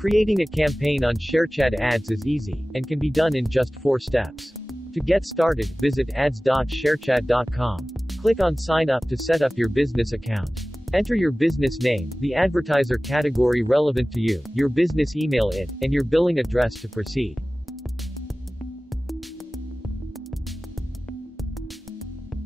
Creating a campaign on ShareChat ads is easy, and can be done in just four steps. To get started, visit ads.sharechat.com. Click on Sign Up to set up your business account. Enter your business name, the advertiser category relevant to you, your business email ID, and your billing address to proceed.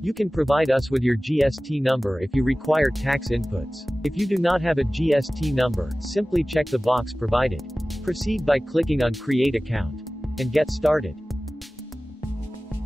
You can provide us with your GST number if you require tax inputs. If you do not have a GST number, simply check the box provided. Proceed by clicking on Create Account. And get started.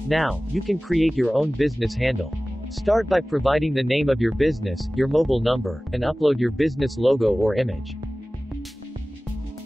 Now, you can create your own business handle. Start by providing the name of your business, your mobile number, and upload your business logo or image.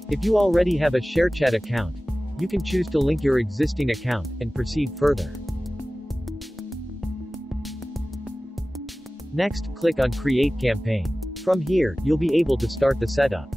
If you already have a ShareChat account, you can choose to link your existing account, and proceed further. Next, click on Create Campaign. From here, you'll be able to start the setup.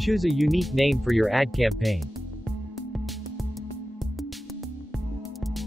Choose a unique name for your ad campaign.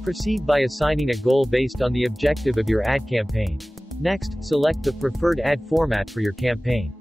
Proceed by assigning a goal based on the objective of your ad campaign. Next, select the preferred ad format for your campaign.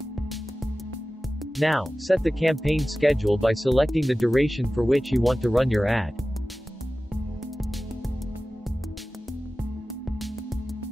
Now, set the campaign schedule by selecting the duration for which you want to run your ad.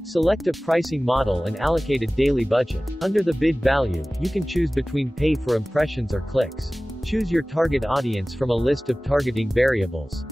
Select a pricing model and allocate a daily budget. Under the bid value, you can choose between pay for impressions or clicks. Choose your target audience from a list of targeting variables.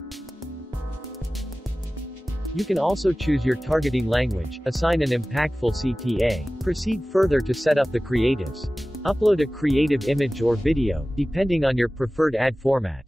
You can also choose your targeting language, assign an impactful CTA. Proceed further to set up the creatives. Upload a creative image or video, depending on your preferred ad format.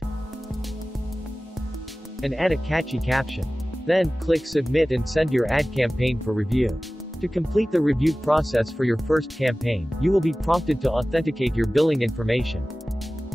And add a catchy caption. Then, click Submit and send your ad campaign for review. To complete the review process for your first campaign, you will be prompted to authenticate your billing information.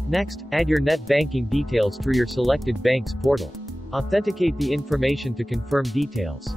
Next, add your net banking details through your selected bank's portal. Authenticate the information to confirm details.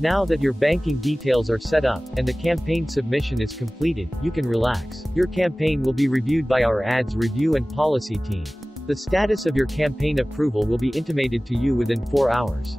Now that your banking details are set up, and the campaign submission is completed, you can relax. Your campaign will be reviewed by our ads review and policy team. The status of your campaign approval will be intimated to you within 4 hours.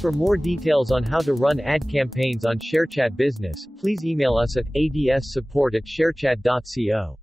For more details on how to run ad campaigns on ShareChat Business, please email us at adssupport at sharechat.co.